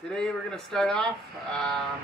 Today we're going to start off um,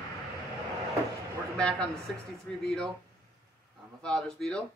working back on the 63 Beetle, uh, my father's Beetle.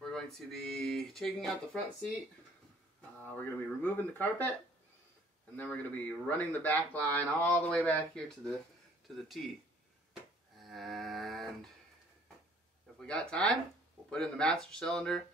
We're going to be taking out the front seat. Uh, we're going to be removing the carpet, and then we're going to be running the back line all the way back here to the to the T. And if we got time, we'll put in the master cylinder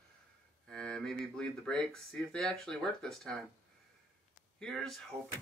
and maybe bleed the brakes, see if they actually work this time. Here's hoping.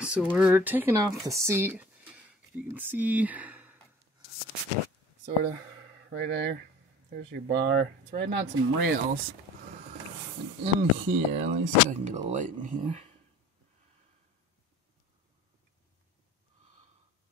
So we're taking off the seat. You can see sort of right there. There's your bar. It's riding on some rails. And in here, let me see if I can get a light in here.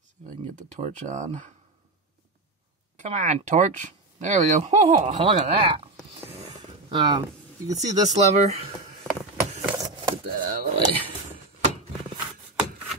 See if I can get the torch on. Come on, torch. There we go. Oh, look at that. Um, you can see this lever. Get that out of the way.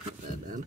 Put that in.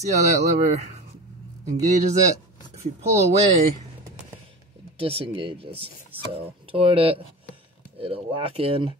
See how that lever engages it? If you pull away, it disengages. So toward it, it'll lock in.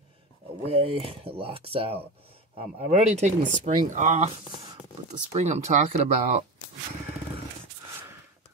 Away, it locks out. Um, I've already taken the spring off, but the spring I'm talking about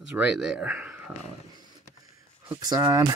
is right there. Um, hooks on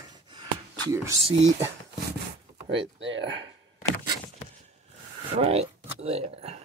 to your seat right there. Right there.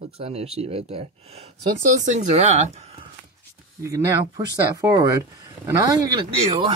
Hooks on your seat right there. So once those things are off, you can now push that forward. And all you're going to do,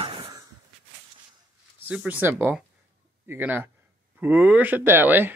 super simple, you're going to push it that way,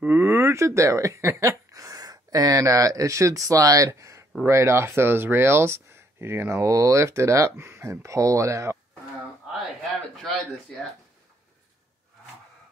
push it that way. and uh, it should slide right off those rails. You're going to lift it up and pull it out. Uh, I haven't tried this yet.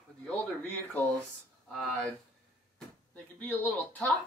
With the older vehicles, uh, be a little tough,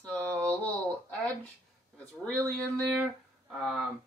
so a little edge. If it's really in there, um,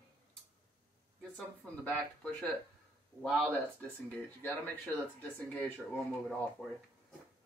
get something from the back to push it while that's disengaged. You got to make sure that's disengaged or it won't move at all for you.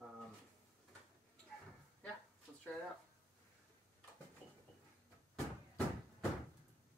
Um, yeah, let's try it out.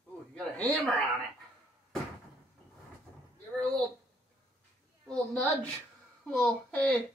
Ooh, you got a hammer on it. Give her a little, little nudge. Little, hey.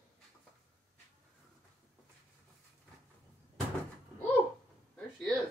Ooh, there she is.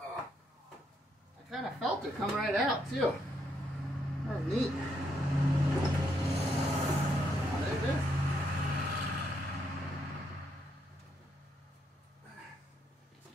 Uh, I kind of felt her come right out too. That was neat. There it is.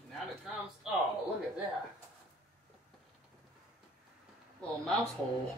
Now it comes. Oh, look at that. Little mouse hole.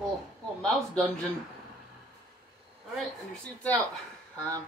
Little, little mouse dungeon. Alright, and your seat's out. Um,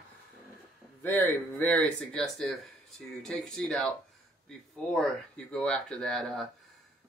very, very suggestive to take your seat out before you go after that uh,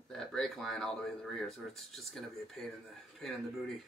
that brake line all the way to the rear, so it's just going to be a pain in the pain in the booty.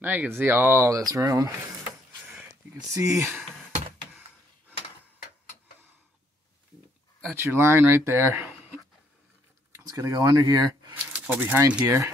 Now you can see all this room. You can see that's your line right there. It's going to go under here, well behind here.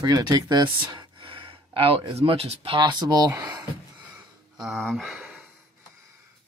We're going to take this out as much as possible. Um,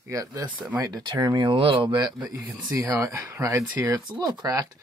got this that might deter me a little bit, but you can see how it rides here. It's a little cracked.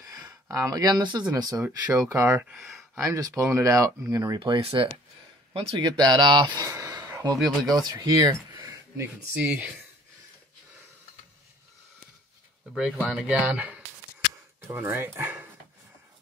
Um, again, this isn't a show car. I'm just pulling it out. I'm going to replace it. Once we get that off, we'll be able to go through here, and you can see the brake line again, coming right,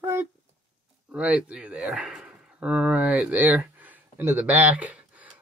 right, right through there, right there, into the back.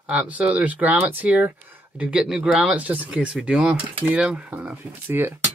Um, so there's grommets here. I did get new grommets just in case we do need them. I don't know if you can see it.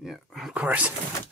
Yeah, of course.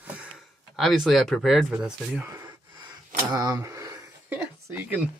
Obviously, I prepared for this video. Um, yeah, so you can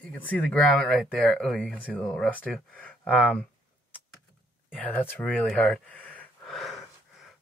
you can see the grommet right there. Oh, you can see the little rust too. Um, yeah, that's really hard.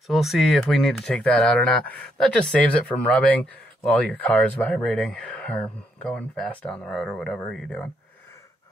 So we'll see if we need to take that out or not. That just saves it from rubbing while your car is vibrating or going fast down the road or whatever you're doing.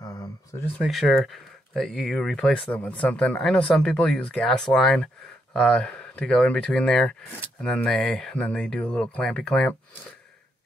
Um, so just make sure that you replace them with something. I know some people use gas line uh, to go in between there, and then they and then they do a little clampy clamp.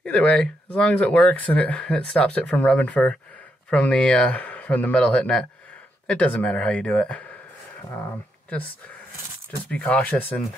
Either way, as long as it works and it, it stops it from rubbing for from the uh, from the metal hitting it, it doesn't matter how you do it. Um, just just be cautious and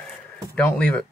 don't leave it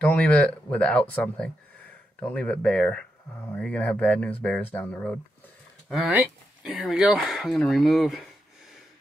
don't leave it without something. Don't leave it bare, uh, or you're gonna have bad news bears down the road. All right here we go. I'm to remove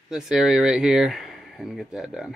this area right here and get that done.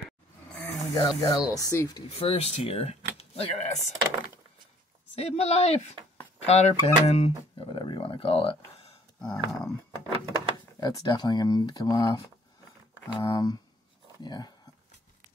And we got, got a little safety first here. Look at this. Saved my life. Cotter pin, or whatever you want to call it. Um, that's definitely going to come off. Um, yeah.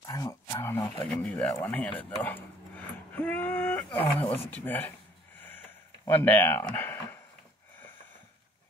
I don't, I don't know if I can do that one-handed though. Oh, that wasn't too bad. One down.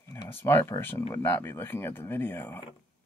You know, a smart person would not be looking at the video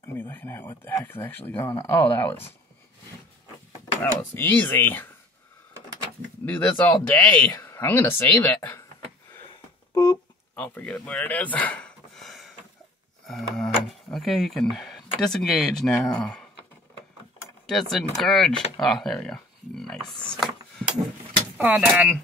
and be looking at what the heck is actually going on. Oh, that was that was easy. Do this all day. I'm gonna save it. Boop. I'll forget where it is. Uh, okay, you can disengage now. Disengage. Oh, there we go. Nice. All done.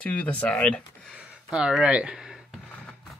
To the side. All right.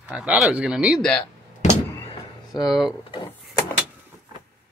I thought I was gonna need that. So,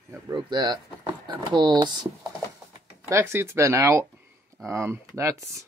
yeah, broke that. That pulls. Back seat's been out. Um, that's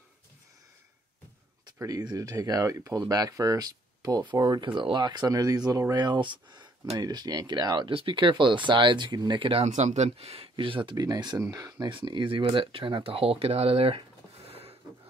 it's pretty easy to take out. You pull the back first, pull it forward because it locks under these little rails, and then you just yank it out. Just be careful of the sides. You can nick it on something. You just have to be nice and nice and easy with it. Try not to hulk it out of there.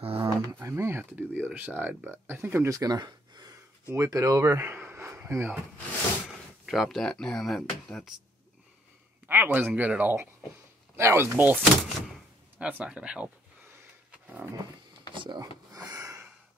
Um, I may have to do the other side, but I think I'm just gonna whip it over. Maybe I'll drop that. Man, that that's that wasn't good at all. That was both. That's not gonna help. Um, so,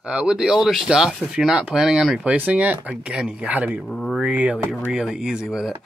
uh, with the older stuff, if you're not planning on replacing it, again, you gotta be really, really easy with it.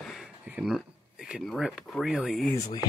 It can it can rip really easily.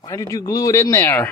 Why did you glue it in there?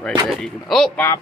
Right there, you can. Oh, Bob.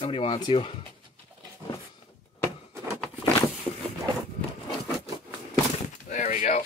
Nobody wants you. There we go.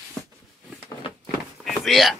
See it?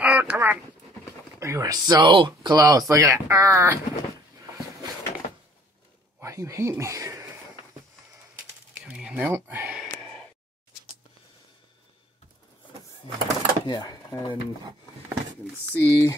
Oh, come on. You are so close. Look at that. Uh. Why do you hate me? Can we, no. Yeah, and you can see,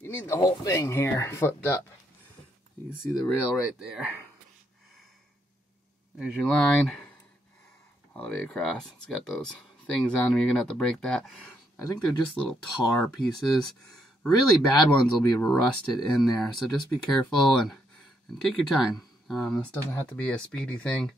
you need the whole thing here flipped up. You can see the rail right there. There's your line all the way across. It's got those things on them. You're going to have to break that. I think they're just little tar pieces. Really bad ones will be rusted in there. So just be careful and, and take your time. Um, this doesn't have to be a speedy thing.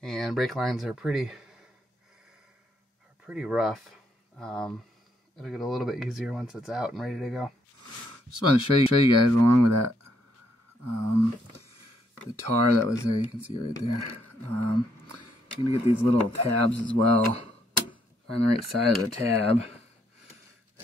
And brake lines are pretty, are pretty rough. Um, it'll get a little bit easier once it's out and ready to go. Just want to show you, show you guys along with that. Um, the tar that was there, you can see it right there. Um, you're gonna get these little tabs as well. Find the right side of the tab,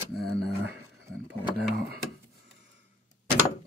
and then, uh, then pull it out.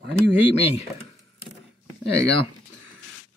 Why do you hate me? There you go.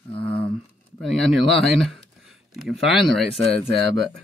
Um, depending on your line, you can find the right side of the tab, but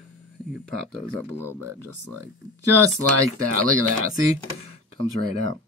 you pop those up a little bit, just like, just like that. Look at that. See, comes right out.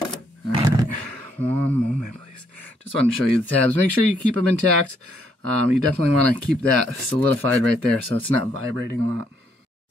All right, one moment, please. Just wanted to show you the tabs. Make sure you keep them intact. Um, you definitely want to keep that solidified right there so it's not vibrating a lot.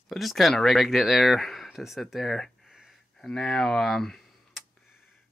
So just kind of rigged it there to sit there. And now, um,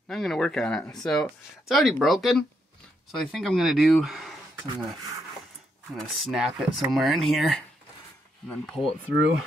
I'm going to work on it. So it's already broken. So I think I'm going to do, I'm going to snap it somewhere in here and then pull it through.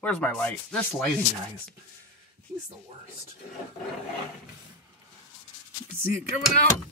Where's my light? This lighting guys, he's the worst. You can see it coming out.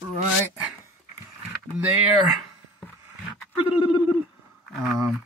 Right there. Um,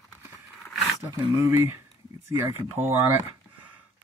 definitely a movie. You can see I can pull on it.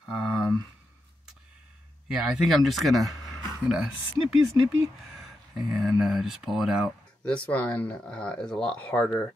Um, yeah, I think I'm just gonna, gonna snippy snippy and uh, just pull it out. This one uh, is a lot harder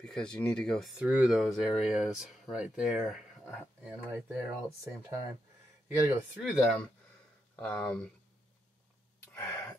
because you need to go through those areas right there uh, and right there all at the same time. You got to go through them, um,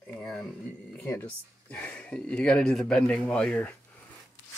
and you, can't just. You got to do the bending while you're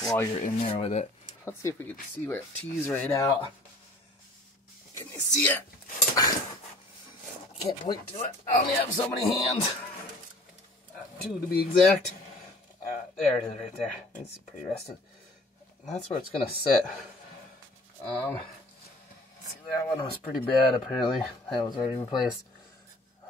while you're in there with it. Let's see if we can see where it tees right out. Can you see it? Can't point to it. I only have so many hands. Uh, two to be exact. Uh, there it is right there. It's pretty rested. That's where it's gonna sit. Um, see that one was pretty bad apparently. That was already replaced.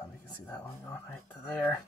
Um, you can see that one going right to there.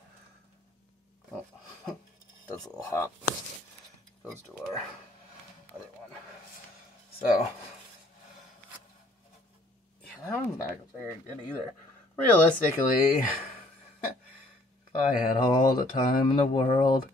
Oh. does a little hop. Goes to our other one. So, yeah, that one's not very good either. Realistically, if I had all the time in the world,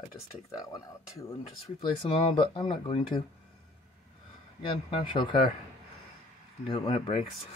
I'd just take that one out too and just replace them all, but I'm not going to. Again, not a show car. do it when it breaks.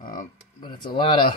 Um, but it's a lot of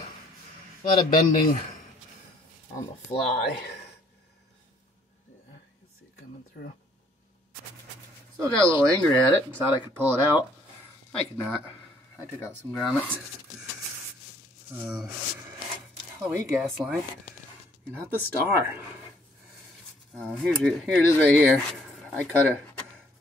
a lot of bending on the fly. Yeah, you can see it coming through. Still got a little angry at it. Thought I could pull it out. I could not. I took out some grommets. Uh, oh, gas line. You're not the star. Uh, here's your, here it is right here. I cut a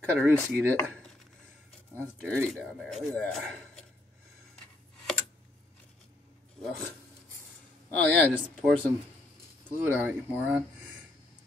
cut a roost it. That's dirty down there. Look at that. Ugh. Oh yeah, just pour some fluid on it, you moron.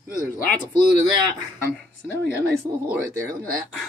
Ooh, there's lots of fluid in that. Um, so now we got a nice little hole right there. Look at that.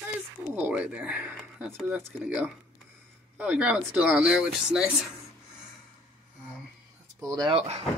Nice little hole right there. That's where that's gonna go. Oh, the grommet's still on there, which is nice. Um, let's pull it out. All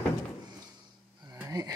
right.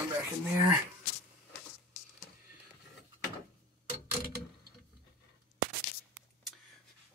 One back in there.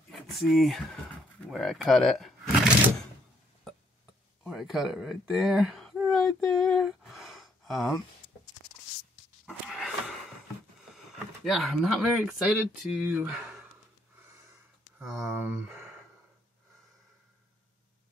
You can see where I cut it. Where I cut it right there, right there. Um, yeah, I'm not very excited to, um,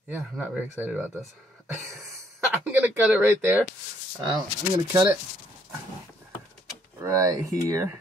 yeah, I'm not very excited about this. I'm gonna cut it right there. I'm gonna cut it right here.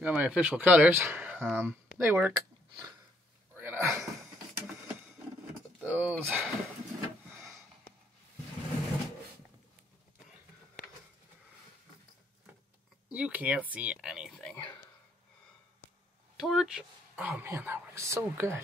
got my official cutters. Um, they work. We're gonna put those. You can't see anything. Torch. Oh man, that works so good.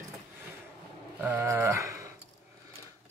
Uh,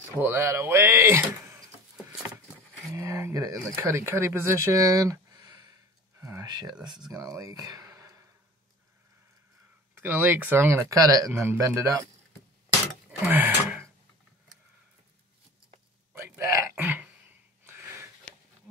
pull that away. Yeah, get it in the cutty cutty position. Oh shit, this is gonna leak It's gonna leak, so I'm gonna cut it and then bend it up. Like that.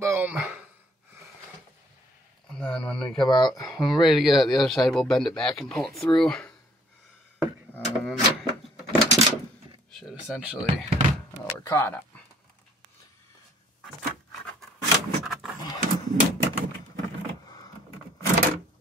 Boom. And then when we come out, when we're ready to get out the other side, we'll bend it back and pull it through. Should essentially, we're caught up.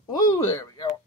Woo, there we go.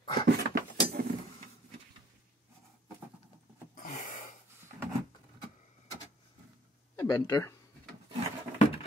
benter.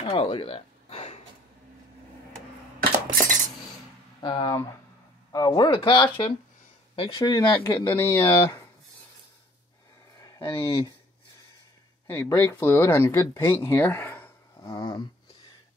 Oh, look at that. Um, a word of caution. Make sure you're not getting any, uh, any, any brake fluid on your good paint here. Um,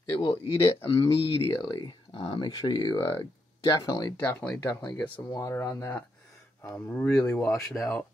it will eat it immediately. Uh, make sure you, uh, definitely, definitely, definitely get some water on that. Um, really wash it out.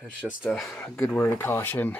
It's just a, a good word of caution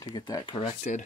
to get that corrected.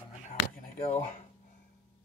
Uh, now we're going to go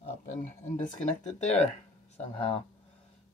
up and, and disconnect it there somehow.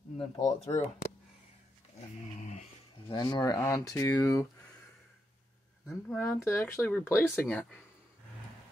And then pull it through. And then we're on to then we're on to actually replacing it.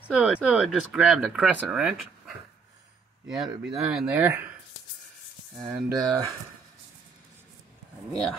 So, so I just grabbed a crescent wrench. Yeah, it would be down there. And, uh, and yeah,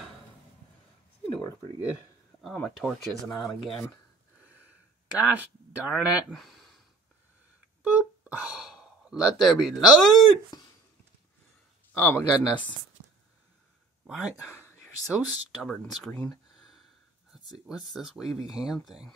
seemed to work pretty good. Oh, my torch isn't on again. Gosh darn it. Boop. Oh, let there be light. Oh my goodness. Why? You're so stubborn, screen. See. What's this wavy hand thing?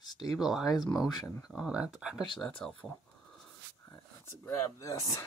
Stabilize motion. Oh, that I bet you that's helpful. All right, let's grab this.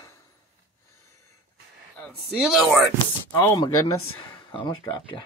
Let's see if it works. Oh my goodness. almost dropped you.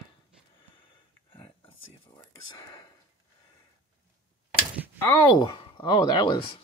Alright, let's see if it works. Oh, oh, that was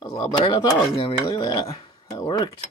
that was a lot better than I thought it was gonna be. Look at that, that worked.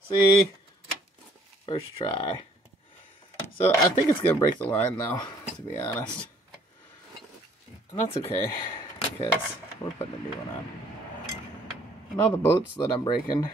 See, first try. So I think it's gonna break the line though, to be honest. And that's okay. because we're putting a new one on. And all the boats that I'm breaking,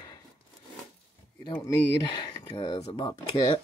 you don't need because I bought the kit.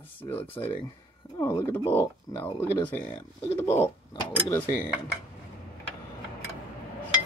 This is real exciting. Oh, look at the bolt. No, look at his hand. Look at the bolt. No, look at his hand.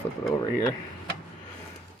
Flip it over here.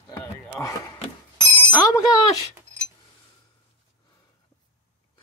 There we go. Oh my gosh!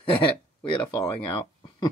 we had a falling out. oh,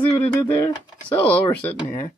see what I did there? So while we're sitting here,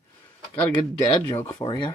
got a good dad joke for you.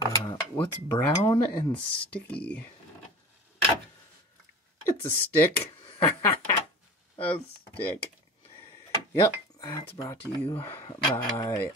Uh, what's brown and sticky? It's a stick. a stick. Yep, that's brought to you by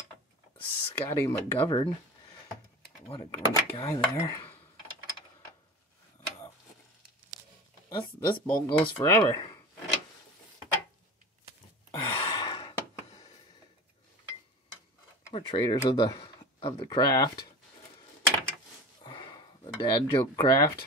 Scotty McGovern. What a great guy there. Uh, this, this bolt goes forever. We're traders of the of the craft. The dad joke craft.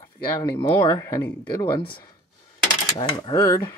If you got any more, any good ones I haven't heard,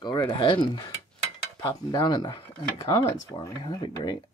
go right ahead and pop them down in the in the comments for me. That'd be great.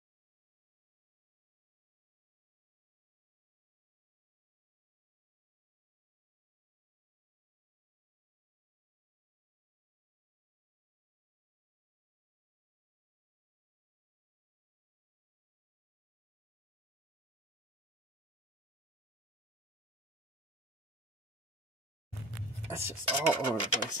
That's just all over the place.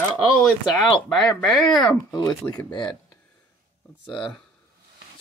Oh, oh, it's out. Bam, bam. Oh, it's leaking bad. Let's, uh,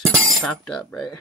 be chopped up, right?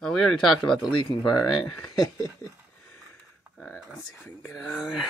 Oh, we already talked about the leaking part, right? Alright, let's see if we can get it out of there.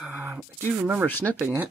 Uh, I do remember snipping it.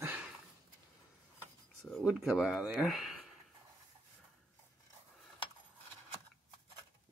So it would come out of there.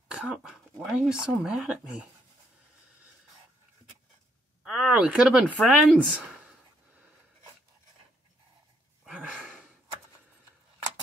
Come, why are you so mad at me? Oh, we could have been friends.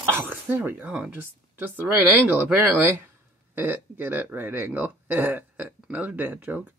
Oh, there we go. Just just the right angle, apparently. Get it? Right angle. Another dad joke.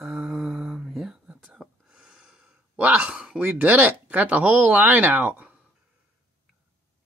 Um, yeah, that's how. Wow, we did it. Got the whole line out.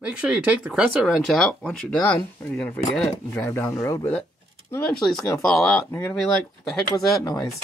Make sure you take the crescent wrench out once you're done, or you're going to forget it and drive down the road with it. Eventually it's going to fall out, and you're going to be like, what the heck was that noise?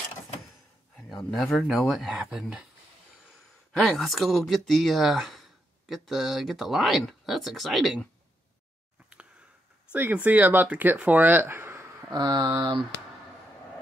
You'll never know what happened. All right, let's go get the uh, get the get the line. That's exciting. So you can see I bought the kit for it. Um,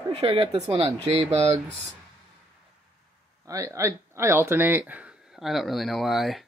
pretty sure I got this one on J-Bugs. I I I alternate. I don't really know why.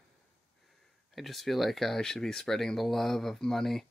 I just feel like I should be spreading the love of money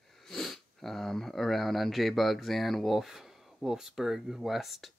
um, around on J-Bugs and Wolf Wolfsburg West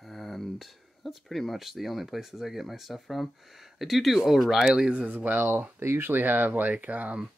and that's pretty much the only places I get my stuff from. I do do O'Reilly's as well. They usually have like um,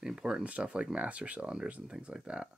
the important stuff like master cylinders and things like that.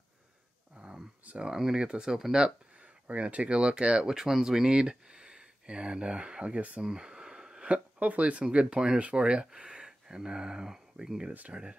Um, so I'm going to get this opened up. We're going to take a look at which ones we need. And uh, I'll give some, hopefully some good pointers for you. And uh, we can get it started.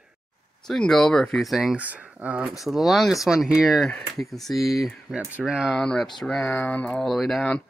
So we can go over a few things. Um, so the longest one here, you can see wraps around, wraps around, all the way down.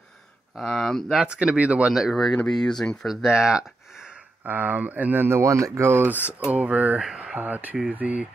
Um, that's going to be the one that we're going to be using for that. Um, and then the one that goes over uh, to the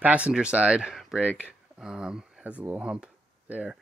passenger side brake um, has a little hump there.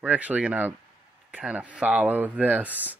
We're actually going to kind of follow this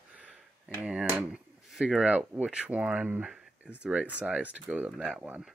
and figure out which one is the right size to go on that one.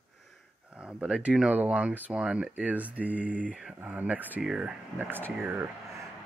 Uh, but I do know the longest one is the uh, next to your next to your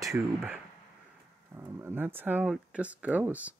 tube. Um, and that's how it just goes.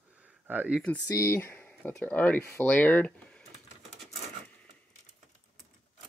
Uh, you can see that they're already flared.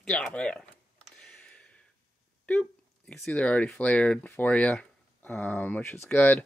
Get off there. Doop. You can see they're already flared for you. um, which is good.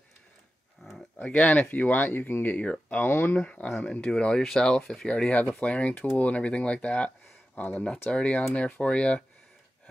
Uh, again, if you want, you can get your own um, and do it all yourself. If you already have the flaring tool and everything like that, uh, the nut's already on there for you.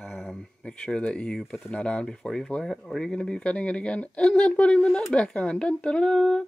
Um, make sure that you put the nut on before you flare it, or you're going to be cutting it again and then putting the nut back on. Dun, dun, dun,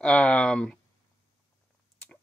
um,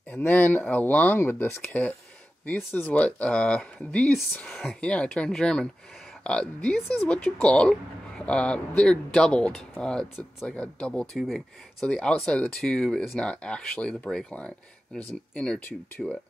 and then along with this kit, this is what, uh, these, yeah, I turned German. Uh, these is what you call, uh, they're doubled. Uh, it's, it's like a double tubing. So the outside of the tube is not actually the brake line. There's an inner tube to it.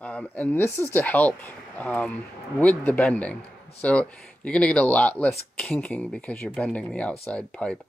Um, and this is to help um, with the bending. So you're going to get a lot less kinking because you're bending the outside pipe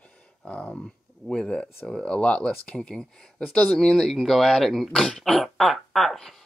um, with it. So a lot less kinking. This doesn't mean that you can go at it and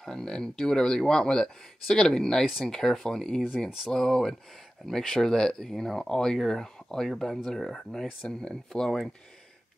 and, and do whatever you want with it. You still got to be nice and careful and easy and slow and, and make sure that you know all your all your bends are nice and, and flowing.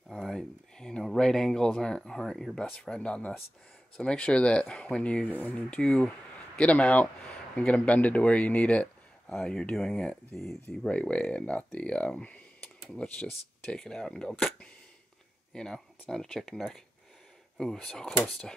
Uh, you know, right angles aren't aren't your best friend on this. So make sure that when you when you do get them out and get them bended to where you need it, uh, you're doing it the, the right way and not the, um, let's just take it out and go, you know, it's not a chicken neck. Ooh, so close to,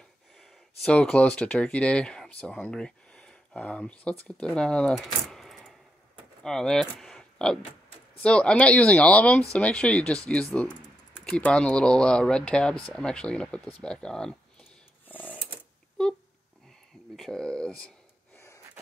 so close to turkey day. I'm so hungry. Um, so let's get that out of the, out of there. Uh, so I'm not using all of them, so make sure you just use the, keep on the little uh, red tabs. I'm actually going to put this back on. Uh, because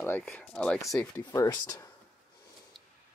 I like I like safety first.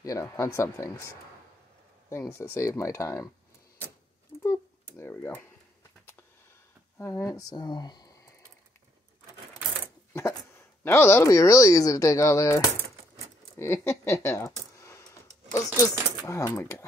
You know, on some things. Things that save my time. Boop. There we go. Alright, so No, that'll be really easy to take out there. Yeah. Let's just oh my god.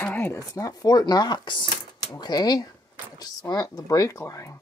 Alright, it's not Fort Knox. Okay? I just want the brake line.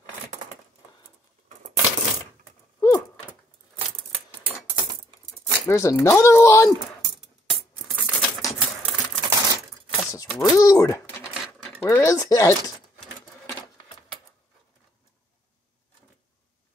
There's another one? This is rude. Where is it?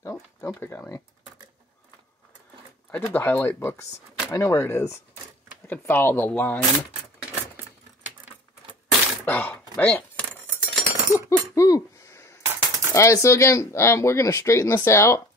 Don't don't pick on me. I did the highlight books. I know where it is. I can follow the line. Oh, man. Alright, so again, um, we're going to straighten this out.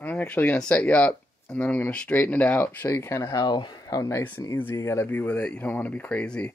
I'm actually going to set you up and then I'm going to straighten it out, show you kind of how, how nice and easy you got to be with it. You don't want to be crazy.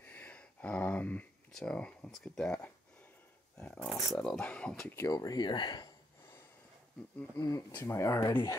Um, so let's get that, that all settled. I'll take you over here to my already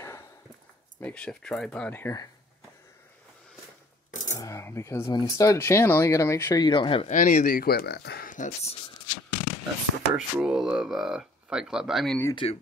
makeshift tripod here. Uh, because when you start a channel, you got to make sure you don't have any of the equipment. That's that's the first rule of uh, Fight Club. I mean YouTube.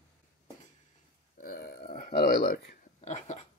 Uh, how do I look?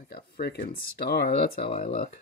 like a freaking star. That's how I look.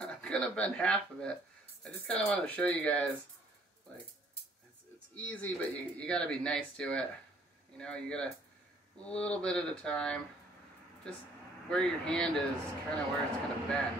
I'm gonna bend half of it. I just kind of want to show you guys, like, it's, it's easy, but you, you gotta be nice to it. You know, you gotta, a little bit at a time, just where your hand is, kind of where it's gonna bend.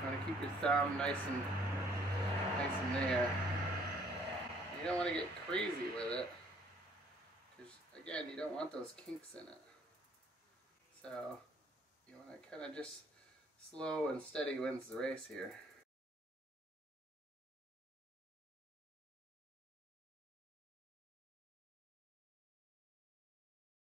You want to keep your thumb nice and, nice and there. You don't want to get crazy with it, because again, you don't want those kinks in it. So you want to kind of just slow and steady wins the race here.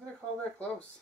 I'm going to call that close.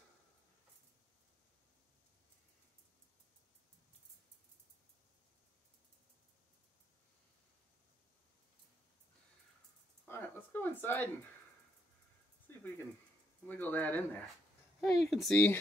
Alright, let's go inside and see if we can wiggle that in there. Now you can see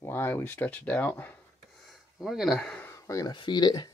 why we stretch it out. We're gonna we're gonna feed it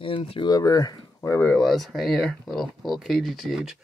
in through wherever, wherever it was, right here, little little KGTH,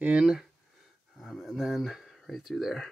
in, um, and then right through there.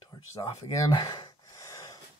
Torch is off again.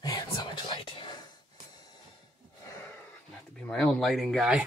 Man, so much light. I have to be my own lighting guy.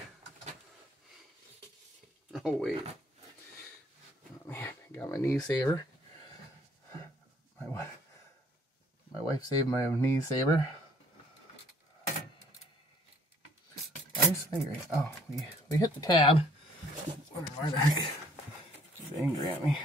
Oh wait. Oh man, I got my knee saver. My wife, my wife saved my knee saver. Nice angry. Oh, we, we hit the tab. Wondering why the heck she's angry at me.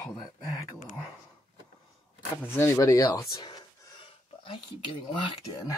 Pull that back a little. Happens to anybody else. But I keep getting locked in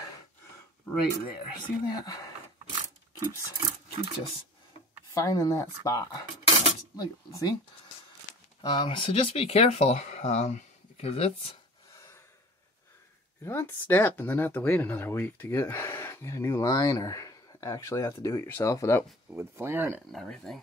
right there. See that? Keeps keeps just finding that spot. Look, see? Um, so just be careful um, because it's you don't have to snap and then have to wait another week to get get a new line or actually have to do it yourself without with flaring it and everything.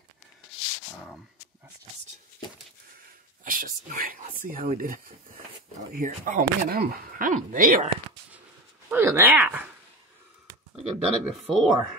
Um, that's just just annoying. Let's see how we did out here. Oh man, I'm I'm there. Look at that. Like I've done it before.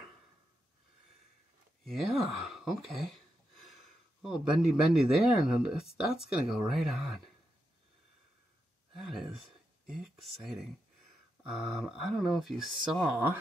Yeah, okay. A little bendy bendy there, and that's that's gonna go right on. That is exciting. Um, I don't know if you saw,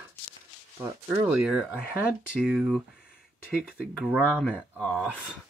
but earlier I had to take the grommet off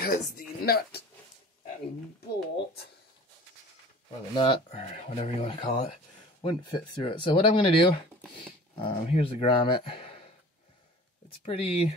because the nut and bolt, or the nut, or whatever you want to call it, wouldn't fit through it. So what I'm going to do, um, here's the grommet. It's pretty,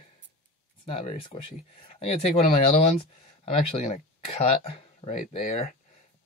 it's not very squishy. I'm going to take one of my other ones. I'm actually going to cut right there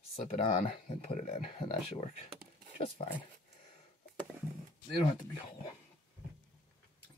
slip it on, and put it in, and that should work just fine. They don't have to be whole.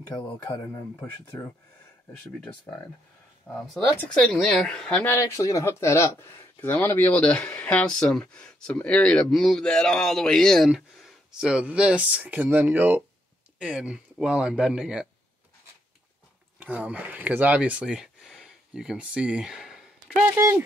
Got a little cut in and push it through. It should be just fine. Um, so that's exciting there. I'm not actually going to hook that up because I want to be able to have some some area to move that all the way in so this can then go in while I'm bending it. Because um, obviously you can see tracking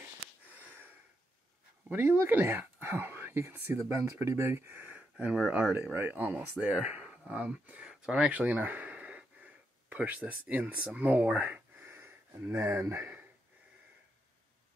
what are you looking at? Oh, you can see the bend's pretty big. And we're already, right, almost there. Um, so I'm actually going to push this in some more. And then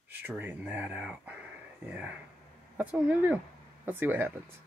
straighten that out. Yeah, that's what I'm going to do. Let's see what happens.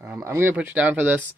Um, I'm going to put you down for this.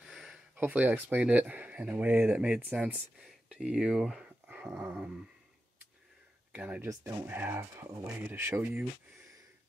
Hopefully I explained it in a way that made sense to you. Um, again, I just don't have a way to show you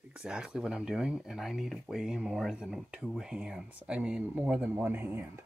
exactly what I'm doing, and I need way more than two hands. I mean, more than one hand.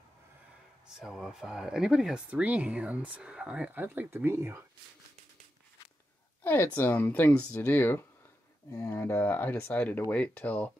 So if uh, anybody has three hands, I, I'd like to meet you. I had some things to do, and uh, I decided to wait till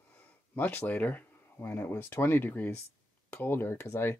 much later when it was 20 degrees colder because I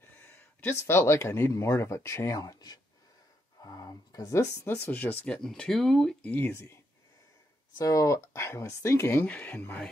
just felt like I need more of a challenge. Because um, this, this was just getting too easy. So I was thinking in my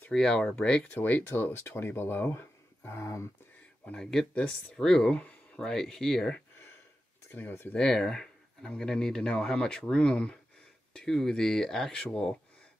three hour break to wait till it was 20 below. Um, when I get this through right here, it's going to go through there. And I'm going to need to know how much room to the actual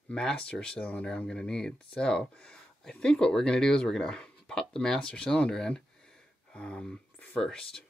master cylinder I'm going to need. So I think what we're going to do is we're going to pop the master cylinder in um, first.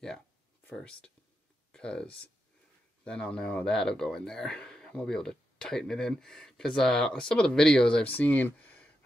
Yeah, first. Because then I'll know that'll go in there. We'll be able to tighten it in. Because uh, some of the videos I've seen,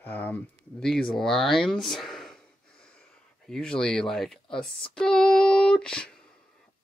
um, these lines are usually like a scotch.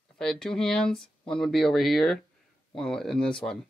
If I had two hands, one would be over here, one in this one.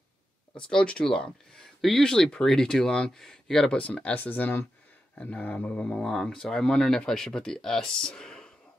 A scotch too long. They're usually pretty too long. You got to put some S's in them and uh, move them along. So I'm wondering if I should put the S,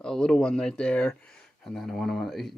a little one right there, and then I want to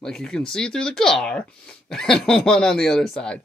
like you can see through the car, and one on the other side.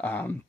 Um,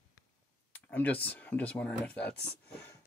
I'm just I'm just wondering if that's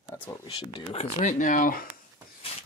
that's what we should do because right now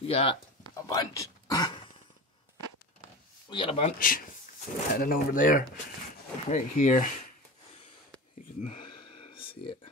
we got a bunch. We got a bunch heading over there, right here. You can see it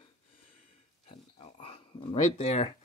and right there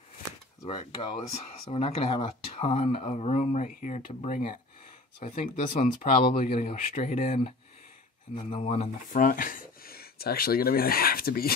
is where it goes. So we're not going to have a ton of room right here to bring it so I think this one's probably going to go straight in. And then the one in the front, it's actually going to be have to be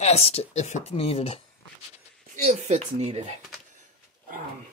est if it's needed. If it's needed. Um,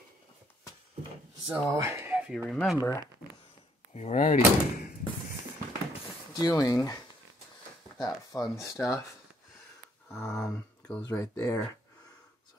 so, if you remember, we were already doing that fun stuff. Um, goes right there.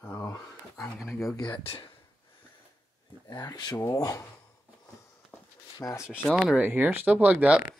So, I'm gonna go get the actual master cylinder right here. Still plugged up.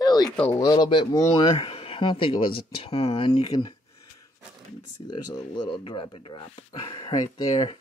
It leaked a little bit more. I don't think it was a ton. You can see there's a little droppy drop right there.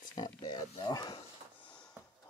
It's not bad though.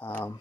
Um,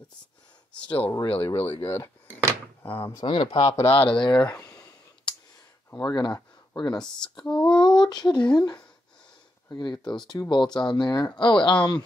it's still really, really good. Um, so I'm gonna pop it out of there, and we're gonna we're gonna scotch it in. We're gonna get those two bolts on there. Oh, um,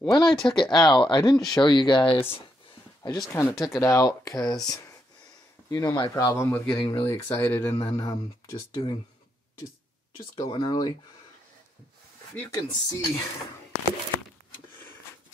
when I took it out, I didn't show you guys. I just kind of took it out because you know my problem with getting really excited and then um, just doing, just just going early. If you can see,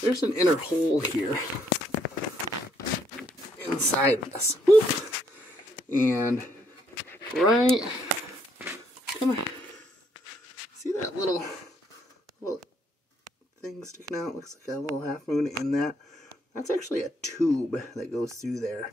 there's an inner hole here inside this. Whoop. And right, come on, see that little, little thing sticking out? Looks like a little half moon in that. That's actually a tube that goes through there.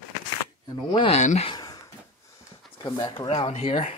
And when, let's come back around here,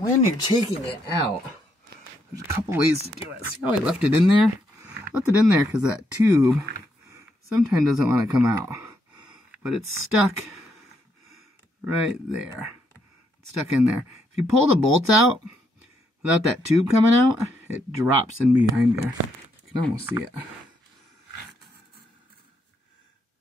when you're taking it out, there's a couple ways to do it. See how I left it in there? Left it in there because that tube sometimes doesn't want to come out. But it's stuck right there. It's stuck in there. If you pull the bolts out without that tube coming out, it drops in behind there. You can almost see it.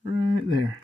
Right there.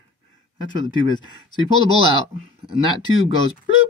That's where the tube is. So you pull the bolt out, and that tube goes bloop,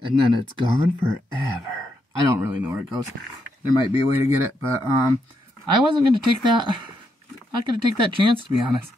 and then it's gone forever. I don't really know where it goes. There might be a way to get it, but um, I wasn't going to take that. Not going to take that chance, to be honest.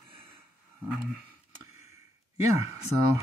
Um, yeah, so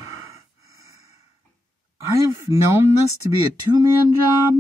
I've known this to be a two-man job,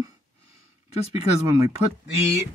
just because when we put the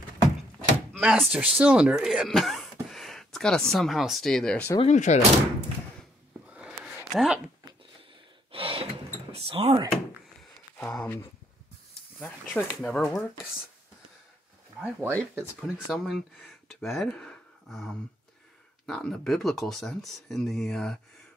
master cylinder in, it's got to somehow stay there. So we're going to try to. That. Sorry. Um, that trick never works. My wife is putting someone to bed. Um, not in the biblical sense, in the uh,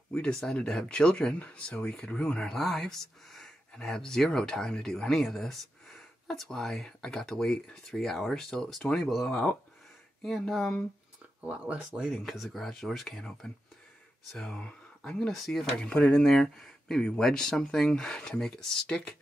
we decided to have children so we could ruin our lives and have zero time to do any of this. That's why I got to wait three hours till it was 20 below out and um, a lot less lighting because the garage doors can't open. So I'm going to see if I can put it in there, maybe wedge something to make it stick.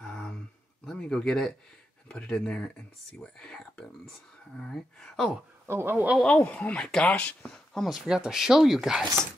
Um, let me go get it and put it in there and see what happens. All right. Oh, oh, oh, oh, oh, oh my gosh. Almost forgot to show you guys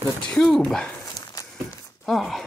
the tube. Oh,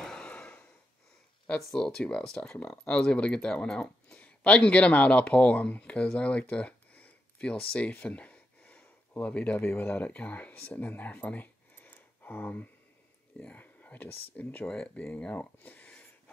that's the little tube I was talking about. I was able to get that one out. If I can get them out, I'll pull them because I like to feel safe and lovey-dovey without it kind of sitting in there funny. Um, yeah, I just enjoy it being out.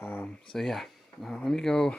Um, so yeah, uh, let me go.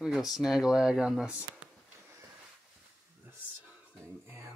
Let me go snag a lag on this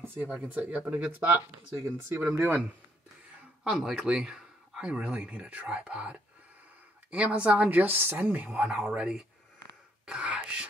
see if I can set you up in a good spot so you can see what I'm doing. Unlikely. I really need a tripod. Amazon, just send me one already. Gosh.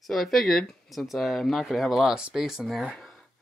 So I figured, since I'm not going to have a lot of space in there,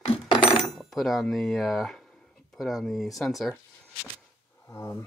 I'll put on the uh, put on the sensor um,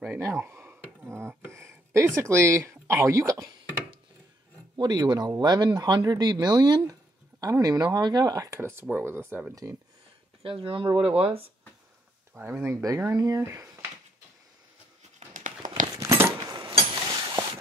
right now. Uh, basically, oh, you got what are you an 1100 million? I don't even know how I got it. I could have swore it was a 17. Do you guys remember what it was? Do I have anything bigger in here?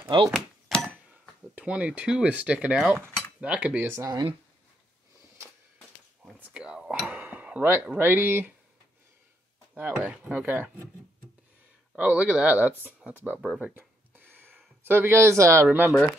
Oh, the 22 is sticking out. That could be a sign. Let's go. Right, righty. That way. Okay. Oh, look at that. That's that's about perfect. So if you guys uh, remember,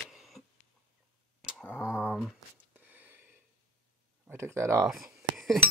I took that off.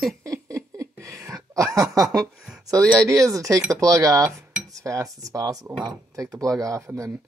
um, so the idea is to take the plug off as fast as possible. Well, take the plug off and then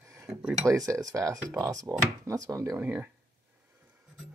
replace it as fast as possible. And that's what I'm doing here.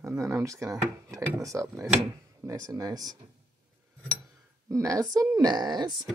And then I'm just gonna tighten this up nice and nice and nice. Nice and nice.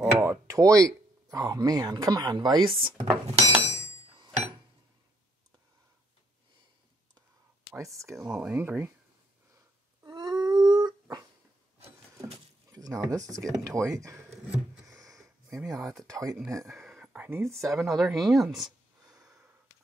Oh, toy. Oh man, come on, Vice. Vice is getting a little angry. Because now this is getting tight. Maybe I'll have to tighten it. I need seven other hands.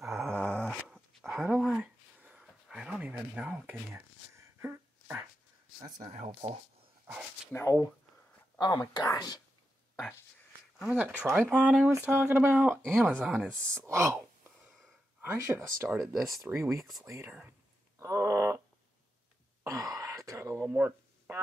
Uh, how do I? I don't even know. Can you? That's not helpful. Oh, no. Oh my gosh. Remember that tripod I was talking about? Amazon is slow. I should have started this three weeks later. Uh, oh, got a little more. Uh,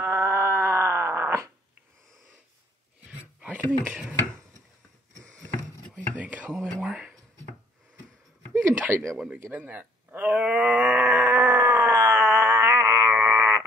I think. What do you think? A little bit more? We can tighten it when we get in there.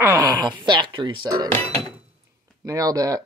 Ah, factory setting. Nailed it.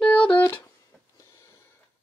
Nailed it.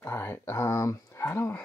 Alright, um, how do I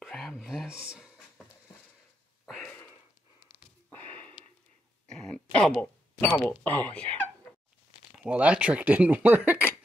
grab this? Elbow, elbow, oh yeah. Well, that trick didn't work.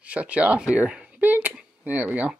Shut you off here. Bink. There we go.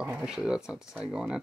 Oh, actually, that's not the side going in.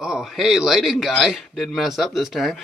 Oh, hey, lighting guy. Didn't mess up this time.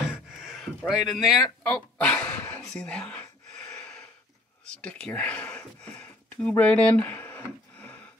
Right in there. Oh, see that? Stick your tube right in.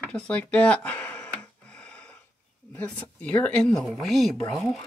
Just like that. This, you're in the way, bro.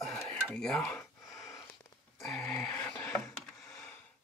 Uh, there we go. And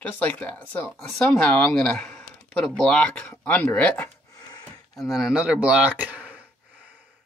just like that. So somehow I'm going to put a block under it and then another block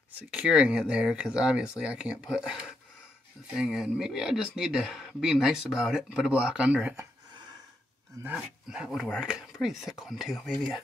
securing it there because obviously I can't put the thing in. Maybe I just need to be nice about it put a block under it. And that that would work. Pretty thick one too. Maybe a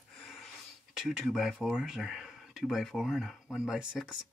two two by fours or two by four and a one by six.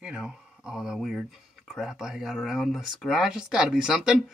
You know, all the weird crap I got around this garage. It's got to be something.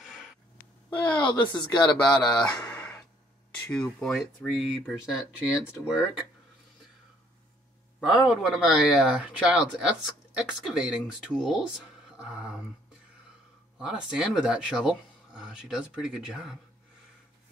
Well, this has got about a 2.3% chance to work. Borrowed one of my uh, child's ex excavating tools. Um, a lot of sand with that shovel. Uh, she does a pretty good job.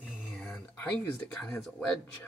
And I used it kind of as a wedge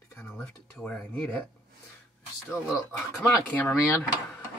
to kind of lift it to where I need it. Still a little... Oh, come on, cameraman.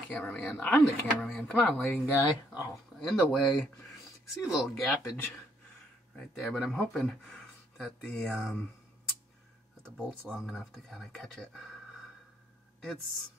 Cameraman. I'm the cameraman. Come on, lighting guy. Oh, in the way. See a little gappage right there, but I'm hoping that the um, that the bolt's long enough to kind of catch it. It's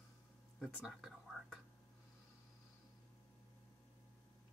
it's not gonna work.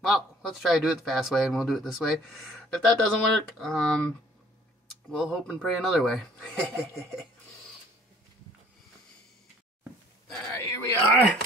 Well, let's try to do it the fast way, and we'll do it this way. If that doesn't work, um, we'll hope and pray another way. here we are.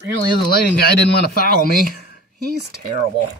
Apparently the lighting guy didn't want to follow me. He's terrible.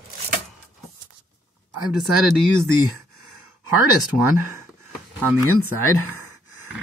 I've decided to use the hardest one on the inside.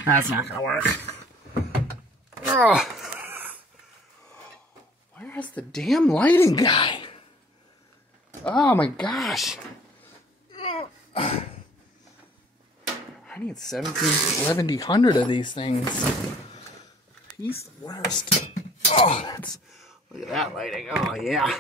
That's not gonna work. Oh. Where's the damn lighting guy? Oh my gosh. I need 17, 1100 of these things. He's the worst. Oh, that's, look at that lighting. Oh, yeah.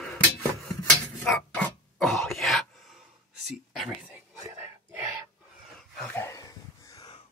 Oh, oh, oh yeah see everything. Look at that. Yeah. Okay.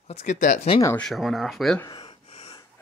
Let's get that thing I was showing off with.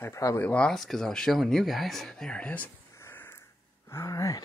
I probably lost because I was showing you guys. There it is. All right.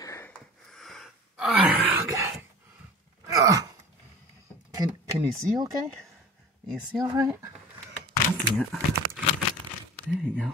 All right. Okay. Uh, can Can you see? Okay. You see all right? I can't. There you go.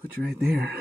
Put you right there.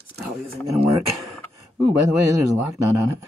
This probably isn't gonna work. Ooh, by the way, there's a lock nut on it.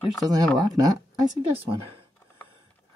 Yours doesn't have a lock nut. I suggest one.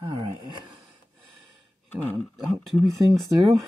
Alright. Come on. Oh, tubey things through.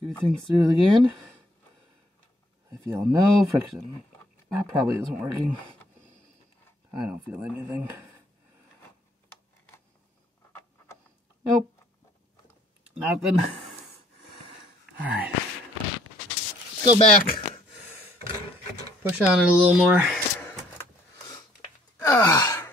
Tubey things through again. I feel no friction. That probably isn't working. I don't feel anything. Nope. Nothing. Alright. Let's go back. Push on it a little more. Ah.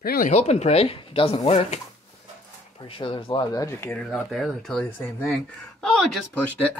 Apparently hope and pray doesn't work. Pretty sure there's a lot of educators out there that'll tell you the same thing. Oh, I just pushed it.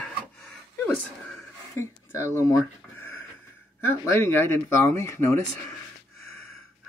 It was, see, it's a little more. That lighting guy didn't follow me, notice.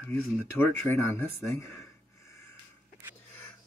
I'm using the torch right on this thing.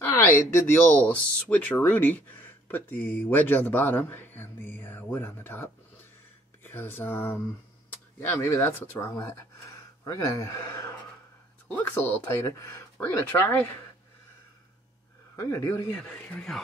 I did the old switcherooty, put the wedge on the bottom and the uh, wood on the top. Because, um, yeah, maybe that's what's wrong with it. We're gonna, it looks a little tighter. We're gonna try, we're gonna do it again. Here we go.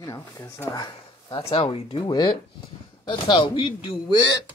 You know, because uh, that's how we do it. That's how we do it.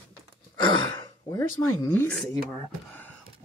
Where's my knee saver?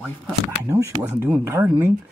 I know she wasn't doing gardening.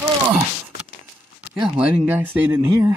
Oh. Yeah, lighting guy stayed in here.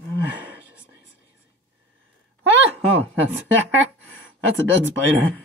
Just nice and easy. Ah! Oh, that's that's a dead spider.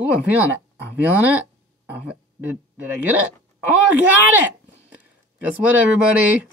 Ooh, I'm feeling it. I'm feeling it. Did, did I get it? Oh, I got it! Guess what, everybody?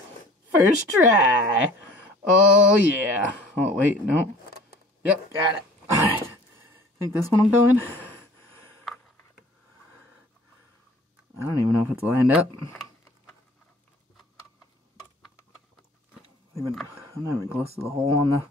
First try. Oh, yeah. Oh, wait, no. Yep, got it. All right. Think this one I'm doing? I don't even know if it's lined up. Even I'm not even close to the hole on the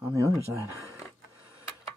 on the other side.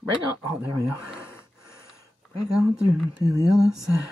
Break out. Oh, there we go. Break out through to the other side.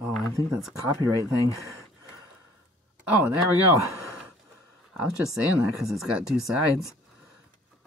Oh, I think that's copyright thing. Oh, there we go. I was just saying that because it's got two sides.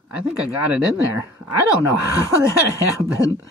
I think I got it in there. I don't know how that happened.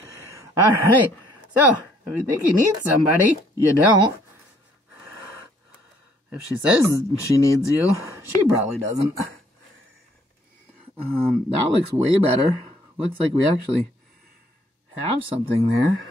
All right. So, if you think you need somebody, you don't. If she says she needs you, she probably doesn't. Um, that looks way better. Looks like we actually have something there.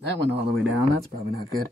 That went all the way down. That's probably not good.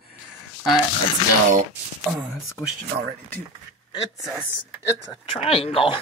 Alright, let's go. Oh, I squished it already, too. It's a, it's a triangle.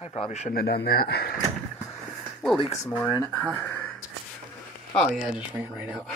I probably shouldn't have done that. We'll leak some more in it, huh? Oh yeah, just ran right out.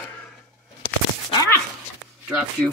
Dropped you.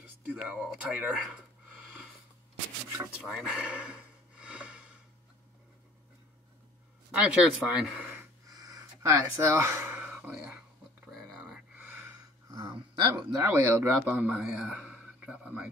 Just do that a little tighter. I'm sure it's fine. I'm sure it's fine. Alright, so, oh yeah, look right down there. Um, that, that way it'll drop on my, uh, drop on my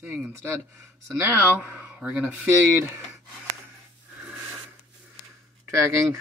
thing instead. So now, we're gonna feed tracking.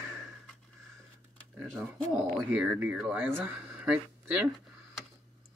There's a hole here, dear Liza. Right there.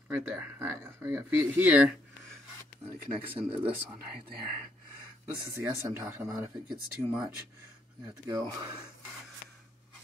Right there. Alright, so we're gonna feed it here. And it connects into this one right there. This is the S I'm talking about. If it gets too much, gonna have to go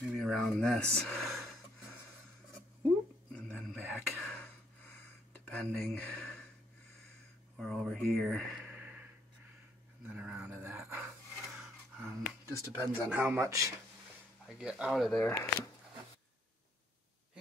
maybe around this. Whoop, and then back. Depending. Or over here. And then around to that. Um, just depends on how much I get out of there.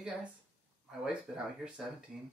Hey guys, my wife's been out here 17,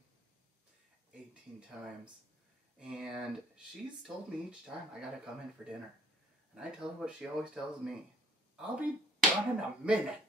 18 times, and she's told me each time I gotta come in for dinner. And I tell her what she always tells me. I'll be done in a minute.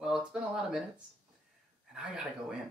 Well, it's been a lot of minutes, and I gotta go in.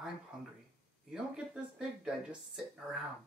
I'm hungry. You don't get this big by just sitting around.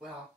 Well,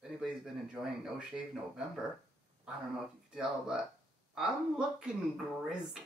if anybody's been enjoying No Shave November, I don't know if you can tell, but I'm looking grizzly.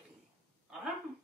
I'm,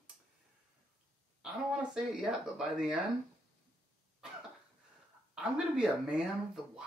I don't want to say it yet, but by the end, I'm going to be a man of the wild.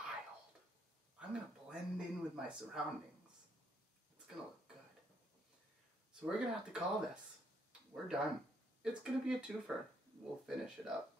I'm going to blend in with my surroundings. It's going to look good. So we're going to have to call this. We're done. It's going to be a twofer. We'll finish it up.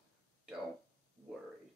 Don't worry.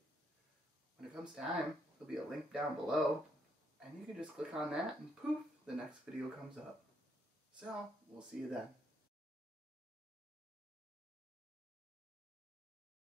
When it comes time, there'll be a link down below, and you can just click on that, and poof, the next video comes up. So, we'll see you then.